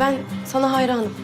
Ben sana hayranım.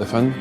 Efendim?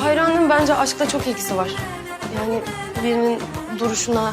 Hayranım bence aşkla çok ilgisi var. Yani birinin duruşuna,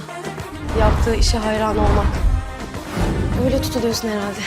yaptığı işe hayran olmak. Öyle tutuluyorsun herhalde.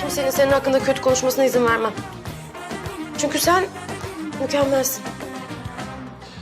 Kimsenin senin hakkında kötü konuşmasına izin vermem. Çünkü sen mükemmelsin.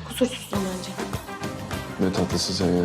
Kusursuzsun bence. Ne tatlısın sen ya.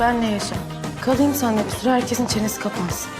Ben ne yaşam? Kalayım seninle bir süre herkesin çenesi kapansın.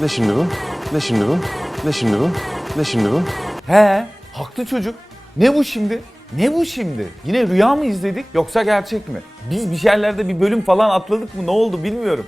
Ne şimdi bu? Ne şimdi bu? Ne şimdi bu? Ne şimdi bu? He, haklı çocuk. Ne bu şimdi? Ne bu şimdi? Yine rüya mı izledik yoksa gerçek mi? Biz bir şeylerde bir bölüm falan atladık mı ne oldu bilmiyorum.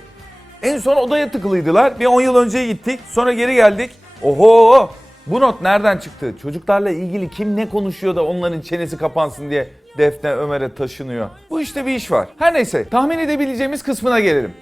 En son odaya tıkılıydılar. Bir 10 yıl önce gittik. Sonra geri geldik. Oho! Bu not nereden çıktı? Çocuklarla ilgili kim ne konuşuyor da onların çenesi kapansın diye Defne Ömer'e taşınıyor. Bu işte bir iş var. Her neyse tahmin edebileceğimiz kısmına gelelim.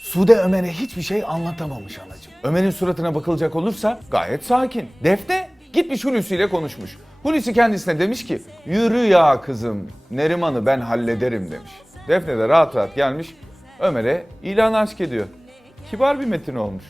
Sude Ömer'e hiçbir şey anlatamamış anacığım. Ömer'in suratına bakılacak olursa gayet sakin. Defne gitmiş Hulusi ile konuşmuş. Hulusi kendisine demiş ki yürü ya kızım Neriman'ı ben hallederim demiş. Defne de rahat rahat gelmiş Ömer'e ilan aşk ediyor. Kibar bir metin olmuş.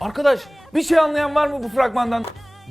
Arkadaş bir şey anlayan var mı bu fragmandan?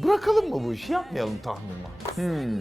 Bırakalım mı bu işi yapmayalım tahmin Hmm.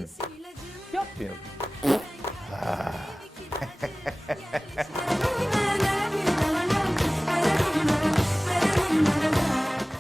Yapmayalım.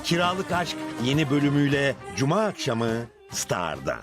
Kiralık Aşk yeni bölümüyle Cuma akşamı Star'da.